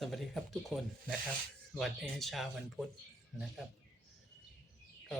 สวัสดีครับทุกคนนะครับวันนี้เช้าวันพุธนะครับ ก็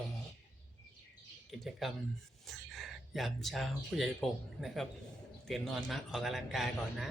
กิจกรรมยามเช้าผู้ใหญ่ปกนะครับตื่นนอนมาออกกำลังกายก่อนนะ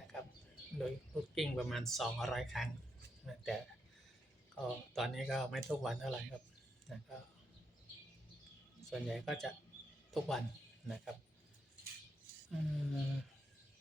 นะครับ โดยลุกกิ้งประมาณ 200 ครั้งนะแต่ก็ตอนนี้ก็ไม่ทุกวันเท่าไหร่ครับนะก็ส่วนใหญ่ก็จะทุกวันนะครับอืม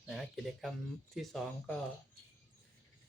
นะกิจกรรมที่สองก็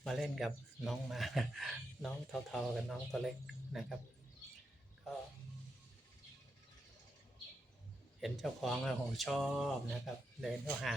มาเล่นกับน้องมา น้องเทาๆกับน้องตัวเล็กนะครับ ก็ เห็นเจ้าของแล้วโหชอบนะครับ เดินเข้าหา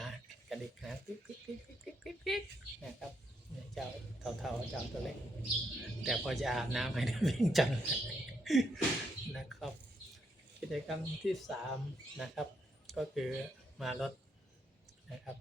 กระดิกหางปิ๊กปิ๊กปิ๊กปิ๊กปิ๊กปิ๊กปิ๊กนะครับเจ้าเทาๆเจ้าตัวเล็ก แต่พอจะอาบน้ำให้เนี่ยวิ่งจังนะครับ กิจกรรมที่สามนะครับ ก็คือมารดนะครับ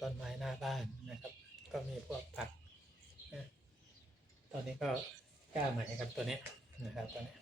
ต้นไม้หน้าบ้านนะครับ ก็มีพวกผัก ตอนนี้ก็กล้าใหม่ครับตัวนี้นะครับตัวนี้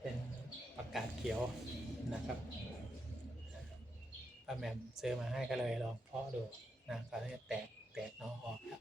เป็นประกาศเขียวนะครับป้าแหม่มซื้อมาให้ก็เลยลองเพาะดูนะตอนนี้แตกแตกน้องออกแล้ว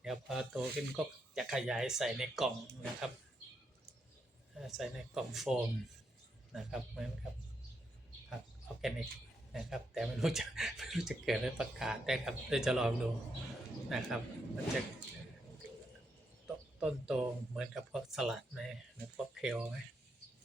เดี๋ยวพอโตขึ้นก็จะขยายใส่ในกล่องนะครับ ใส่ในกล่องโฟมนะครับเหมือนกับผักออร์แกนิกนะครับ แต่ไม่รู้จะไม่รู้จะเกิดอะไรประกาศได้ครับเดี๋ยวจะลองดูนะครับ มันจะ ต้นโตเหมือนกับพวกสลัดไหมหรือพวกเคลไหม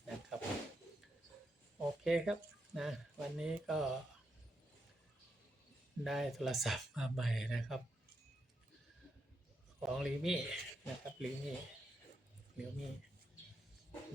นะครับ โอเคครับนะวันนี้ก็ได้โทรศัพท์มาใหม่นะครับ ของลีมี่นะครับลีมี่ลีมี่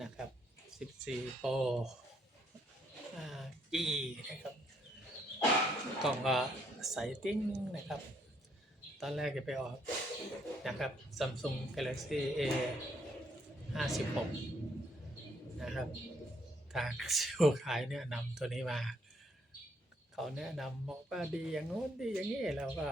นะครับ 14 Pro อ่าจีนะครับกล่องก็ใสติ้งนะครับ ตอนแรกจะไปออก นะครับ Samsung Galaxy A 56นะครับ ทางซิวขายเนี่ยนำตัวนี้มา เขาแนะนำบอกว่าดีอย่างโน้นดีอย่างนี้เราก็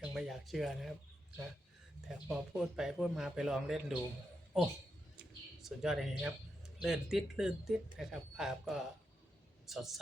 ยังไม่อยากเชื่อนะครับนะแต่พอพูดไปพูดมาไปลองเล่นดู โอ้ สุดยอดอย่างนี้ครับ เลื่อนติดเลื่อนติดนะครับ ภาพก็สดใส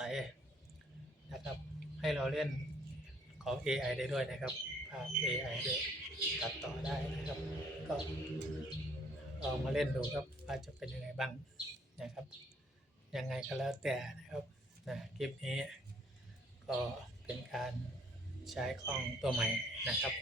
นะครับ ให้เราเล่นของ AI ได้ด้วยนะครับาพ AI ด้วยตัดต่อได้นะครับ ก็ลองมาเล่นดูครับว่าจะเป็นยังไงบ้างนะครับ ยังไงก็แล้วแต่นะครับนะคลิปนี้ก็เป็นการใช้คล่องตัวใหม่นะครับ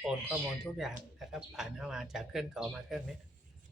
โอนข้อมูลทุกอย่างนะครับ ผ่านเข้ามาจากเครื่องเก่ามาเครื่องนี้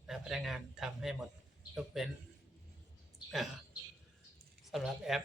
นะพนักงานทำให้หมดยกเว้นอ่าสำหรับแอป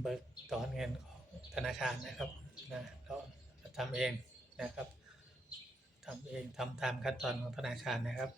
เบิกถอนเงินของธนาคารนะครับนะเราทำเอง นะครับทำเองทำตามขั้นตอนของธนาคารนะครับ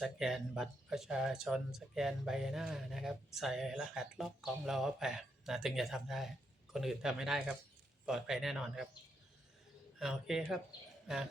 สแกนบัตรประชาชน สแกนใบหน้านะครับ ใส่รหัสล็อกของเราเข้าไปนะถึงจะทำได้ คนอื่นทำไม่ได้ครับ ปลอดภัยแน่นอนครับโอเคครับ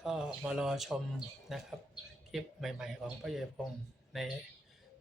ก็มารอชมนะครับ คลิปใหม่ ๆ ของพ่อใหญ่พงษ์ใน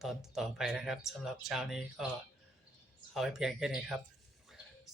ตอนต่อไปนะครับสำหรับเช้านี้ก็เอาไว้เพียงแค่นี้ครับ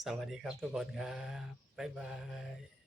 สวัสดีครับทุกคนครับ บ๊ายบาย